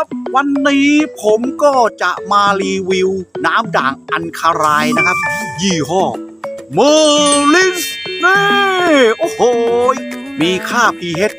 ครับวันนี้ผมก็จะมารีวิว น้ำด่างอันคารายนะครับ ยี่ห้อเมอร์ลินส์นี่โอ้โห มีค่า pH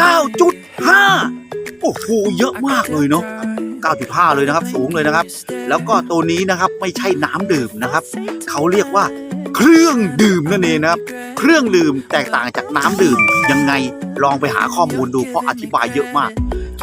9.5 โอ้โห เยอะมากเลยเนาะ9.5 เลยนะครับ สูงเลยนะครับ แล้วก็ตัวนี้นะครับไม่ใช่น้ำดื่มนะครับ เขาเรียกว่าเครื่องดื่มนั่นเองนะครับ เครื่องดื่มแตกต่างจากน้ำดื่มยังไงลองไปหาข้อมูลดูเพราะอธิบายเยอะมาก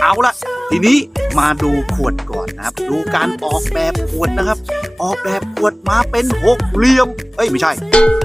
เอาละทีนี้มาดูขวดก่อนนะครับ ดูการออกแบบขวดนะครับ ออกแบบขวดมาเป็นหกเหลี่ยมเอ้ยไม่ใช่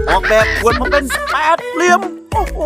ออกแบบขวดมาเป็นแปดเหลี่ยมโอ้โห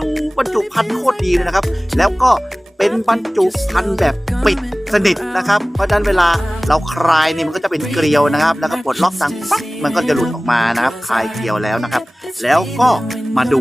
ดูบรรจุภัณฑ์โคตรดีเลยนะครับ แล้วก็เป็นบรรจุภัณฑ์แบบปิดสนิทนะครับ เพราะฉะนั้นเวลาเราคลายเนี่ยมันก็จะเป็นเกลียวนะครับ แล้วก็ปลดล็อกดังปั๊บมันก็จะหลุดออกมานะครับ คลายเกลียวแล้วนะครับ แล้วก็ มาดู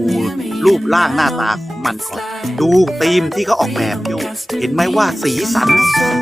รูปร่างหน้าตาของมันก่อน ดูธีมที่เขาออกแบบอยู่ เห็นไหมว่าสีสัน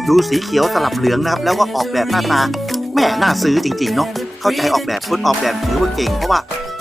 ดูสีเขียวสลับเหลืองนะครับ แล้วก็ออกแบบหน้าตาแม่น่าซื้อจริงๆเนาะเข้าใจออกแบบคนออกแบบถือว่าเก่ง เพราะว่า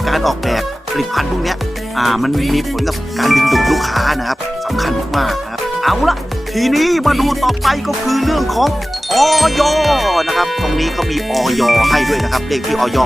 การออกแบบผลิตภัณฑ์พวกนี้อ่ามันมีผลกับการดึงดูดลูกค้านะครับสำคัญมากๆนะครับเอาละทีนี้มาดูต่อไปก็คือเรื่องของออยนะครับ ตรงนี้เขามีออยให้ด้วยนะครับเลขที่ออย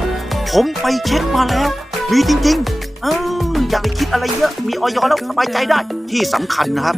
ผมไปเช็คมาแล้ว มีจริงๆเออ อย่าไปคิดอะไรเยอะ มีออยแล้วสบายใจได้ ที่สำคัญนะครับ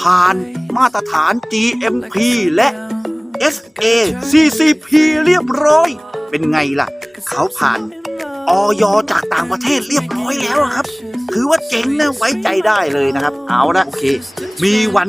ผ่านมาตรฐาน GMP และ SACCP เรียบร้อย เป็นไงล่ะ เขาผ่านออยจากต่างประเทศเรียบร้อยแล้วครับ ถือว่าเจ๋งนะไว้ใจได้เลยนะครับ เอาละโอเค มีวัน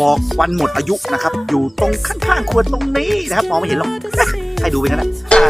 บอกวันหมดอายุนะครับ อยู่ตรงข้างๆขวดตรงนี้นะครับมองไม่เห็นหรอกให้ดูไปนั่นแหละอ่า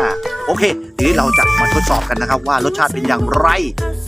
โอเค ทีนี้เราจะมาทดสอบกันนะครับ ว่ารสชาติเป็นอย่างไร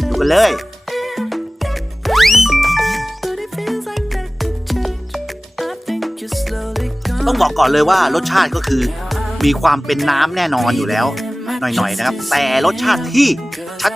ดูกันเลย ต้องบอกก่อนเลยว่ารสชาติก็คือมีความเป็นน้ำแน่นอนอยู่แล้ว หน่อยๆนะครับ แต่รสชาติที่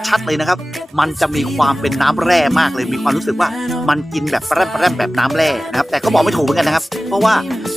ชัดๆเลยนะครับ มันจะมีความเป็นน้ำแร่มากเลย มีความรู้สึกว่ามันกินแบบแร่แร่แบบน้ำแร่นะครับ แต่ก็บอกไม่ถูกเหมือนกันนะครับ เพราะว่า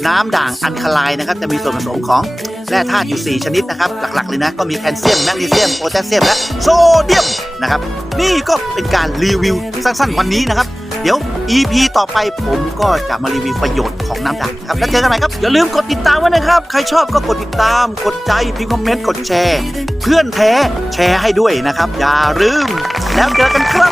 น้ำด่างอันคลน์นะครับ จะมีส่วนผสมของ แร่ธาตุอยู่ 4 ชนิดนะครับ หลักๆ เลยนะ ก็มีแคลเซียมแมกนีเซียมโพแทสเซียมและโซเดียมนะครับ นี่ก็เป็นการรีวิวสั้นๆ วันนี้นะครับ เดี๋ยว EP ต่อไปผมก็จะมารีวิวประโยชน์ของน้ำด่างครับ แล้วเจอกันใหม่ครับ อย่าลืมกดติดตามไว้นะครับ ใครชอบก็กดติดตาม กดใจพิมพ์คอมเมนต์ กดแชร์ เพื่อนแท้แชร์ให้ด้วยนะครับ อย่าลืม แล้วเจอกันครับ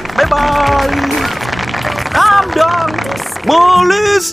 บ๊ายบายน้ำด่างโมลิส